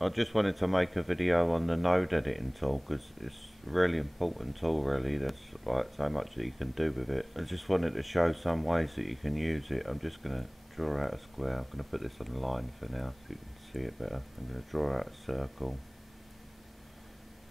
I just wanted to make a video on the node editing tool because it's a really important tool really. There's like so much that you can do with it. I just wanted to show some ways that you can use it. I'm just going to draw out a square. I'm going to put this on the line for now so you can see it better. I'm going to draw out a circle.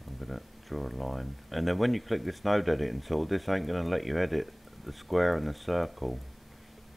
I'm going to draw a line. And then when you click this node editing tool this ain't going to let you edit the square and the circle.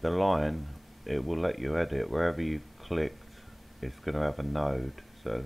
The line it will let you edit. Wherever you clicked it's going to have a node so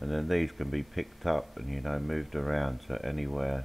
and then these can be picked up and you know moved around to anywhere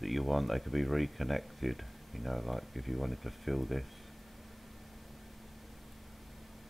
that you want. They could be reconnected you know like if you wanted to fill this.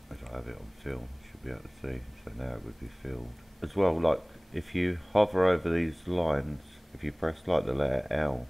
If I have it on fill you should be able to see so now it would be filled. As well like if you hover over these lines if you press like the letter L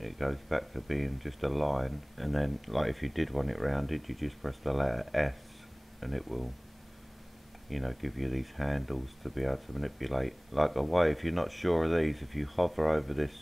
it goes back to being just a line and then like if you did want it rounded you just press the letter S and it will you know give you these handles to be able to manipulate. Like a way if you're not sure of these if you hover over this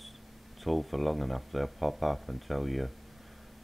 tool for long enough they'll pop up and tell you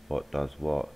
what does what.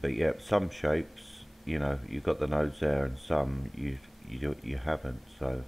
But yeah some shapes you know you've got the nodes there and some you you you haven't. So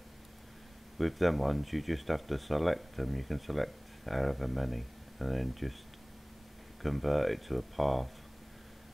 with them ones you just have to select them. You can select however many and then just convert it to a path.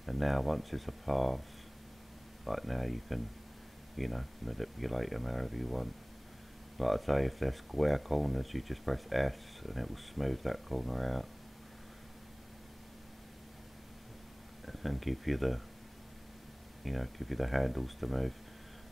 And now once it's a path like now you can you know manipulate them however you want. Like I say if they're square corners you just press S and it will smooth that corner out. And give you the you know give you the handles to move.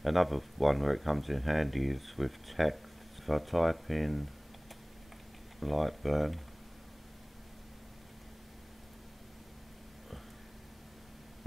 Another one where it comes in handy is with text. If I type in Lightburn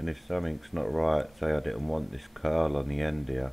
and if something's not right say I didn't want this curl on the end here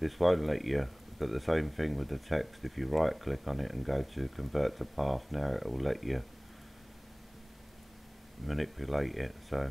this won't let you but the same thing with the text if you right click on it and go to convert to path now it will let you manipulate it. So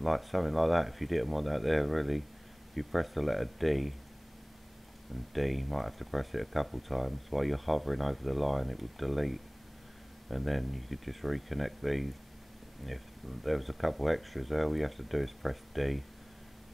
like something like that if you didn't want that there really if you press the letter D and D you might have to press it a couple times. While you're hovering over the line it will delete. And then you could just reconnect these if there was a couple extras there all you have to do is press D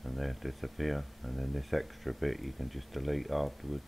and they disappear. And then this extra bit you can just delete afterwards.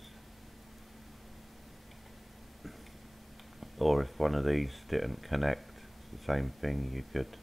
Or if one of these didn't connect it's the same thing you could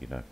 you know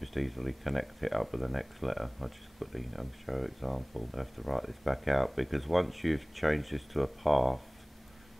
just easily connect it up with the next letter. I'll just quickly know, show example. I have to write this back out because once you've changed this to a path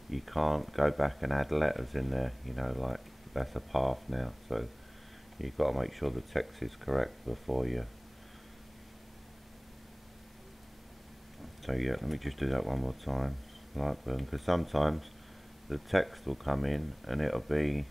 you can't go back and add letters in there you know like that's a path now so you've got to make sure the text is correct before you. So yeah let me just do that one more time like because sometimes the text will come in and it'll be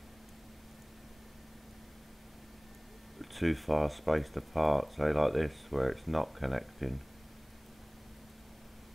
too far spaced apart say like this where it's not connecting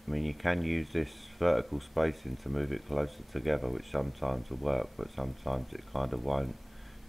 I mean you can use this vertical spacing to move it closer together which sometimes will work but sometimes it kind of won't.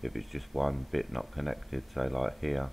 If it's just one bit not connected say like here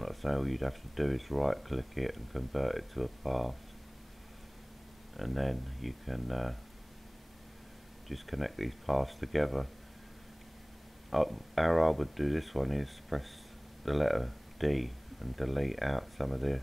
like I all you'd have to do is right click it and convert it to a path. And then you can uh, just connect these paths together. Uh, how I would do this one is press the letter D and delete out some of this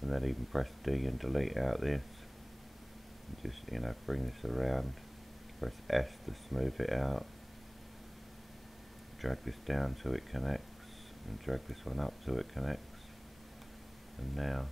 and then even press D and delete out this. And just you know bring this around. Press S to smooth it out. Drag this down till it connects and drag this one up till it connects. And now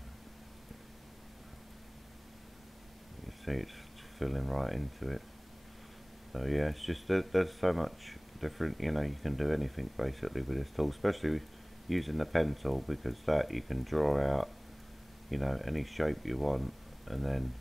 you see it's filling right into it. So yeah it's just there's so much different you know you can do anything basically with this tool especially using the pen tool because that you can draw out you know any shape you want and then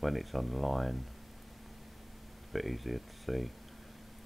when it's on line it's a bit easier to see.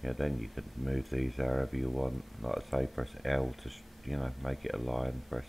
Yeah then you can move these however you want. Like I say press L to you know make it a line press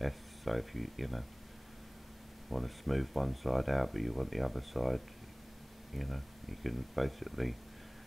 S so if you you know want to smooth one side out but you want the other side you know you can basically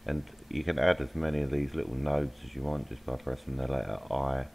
and you can add as many of these little nodes as you want just by pressing the letter I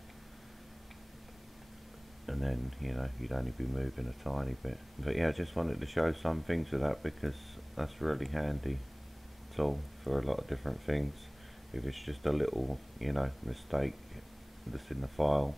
and then you know you'd only be moving a tiny bit. But yeah I just wanted to show some things of that because that's really handy. Tool for a lot of different things. If it's just a little you know mistake that's in the file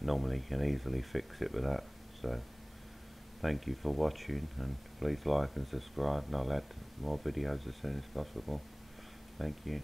normally you can easily fix it with that. So thank you for watching and please like and subscribe and I'll add more videos as soon as possible. Thank you